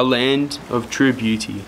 a land of true beauty.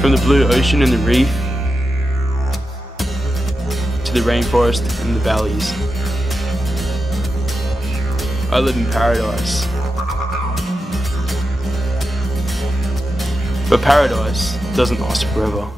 From the blue ocean and the reef, to the rainforest and the valleys. I live in paradise. But paradise doesn't last forever.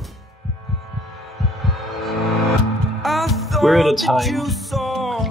We're at a time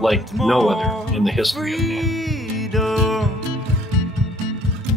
like no other in the history of man.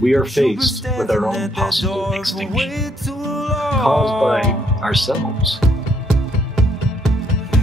We are faced with our own possible extinction, caused by ourselves.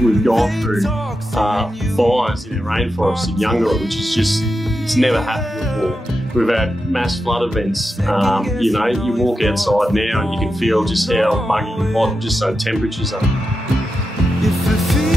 We've gone through uh, fires in our rainforest in Eungella, which is just, it's never happened before. We've had mass flood events. Um, you know, you walk outside now and you can feel just how muggy and hot just so temperatures are.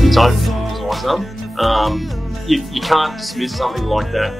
It's open, um, you, you can't dismiss something like that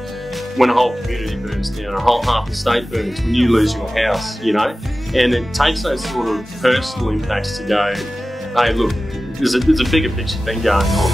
when a whole community burns down, a whole half the state burns, when you lose your house, you know? And it takes those sort of personal impacts to go, hey, look, there's a, there's a bigger picture thing going on.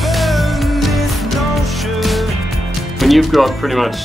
When you've got pretty much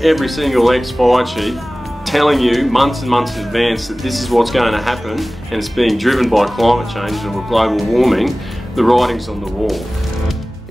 every single ex-fire chief telling you months and months in advance that this is what's going to happen and it's being driven by climate change and global warming, the writing's on the wall.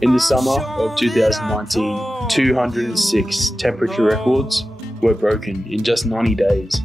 In the summer of 2019, 206 temperature records were broken in just 90 days.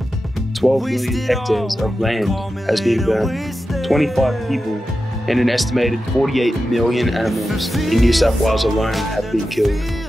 12 million hectares of land has been burned, 25 people and an estimated 48 million animals in New South Wales alone have been killed.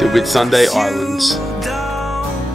The Whitsunday Islands,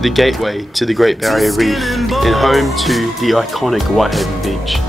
the gateway to the Great Barrier Reef and home to the iconic Whitehaven Beach.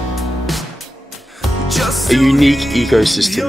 A unique ecosystem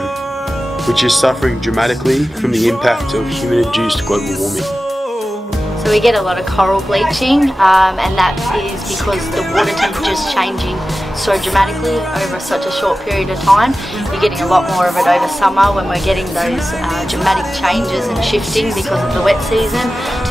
which is suffering dramatically from the impact of human-induced global warming. So we get a lot of coral bleaching um, and that is because the water temperature is changing so dramatically over such a short period of time. You're getting a lot more of it over summer when we're getting those uh, dramatic changes and shifting because of the wet season.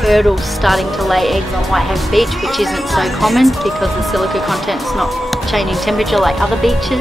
Turtles starting to lay eggs on Whitehaven Beach which isn't so common because the silica content is not changing temperature like other beaches.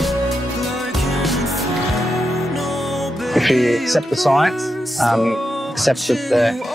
If you accept the science, um, accept that the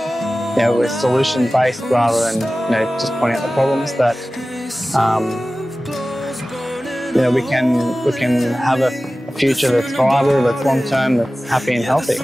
you know, solution based rather than you know just pointing out the problems that um, you know we can we can have a, a future that's viable, that's long term, that's happy and healthy.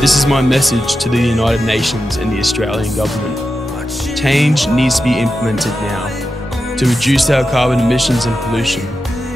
This is my message to the United Nations and the Australian government. Change needs to be implemented now to reduce our carbon emissions and pollution,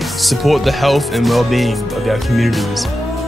support the health and well-being of our communities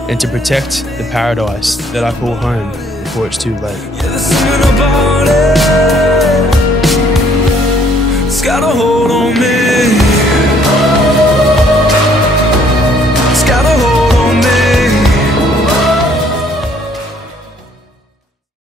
and to protect the paradise that I call home before it's too late.